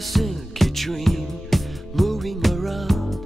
a silky dream, moving around,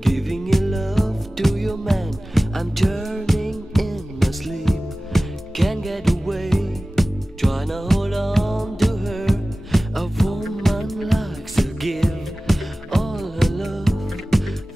giving your love to your man. I'm turning in my sleep, can't get away, trying to hold on to her. A woman likes to give all her love,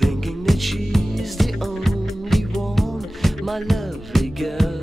thinking that she's the only one, my lovely girl.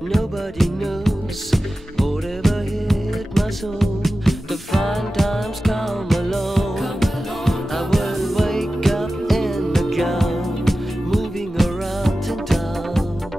Nobody knows what whatever hit my soul. The fine times come along. I will wake up in the gown, moving around in town,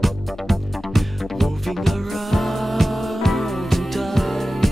moving around in town.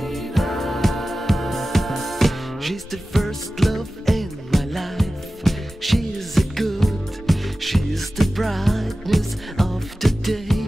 She's the first love in my life. She's a good, she's the brightness of the day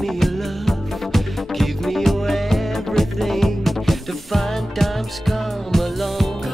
Give me your love, give me your everything. The fine times come along.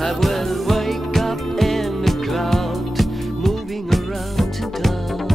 I will wake up in the crowd, moving around in town.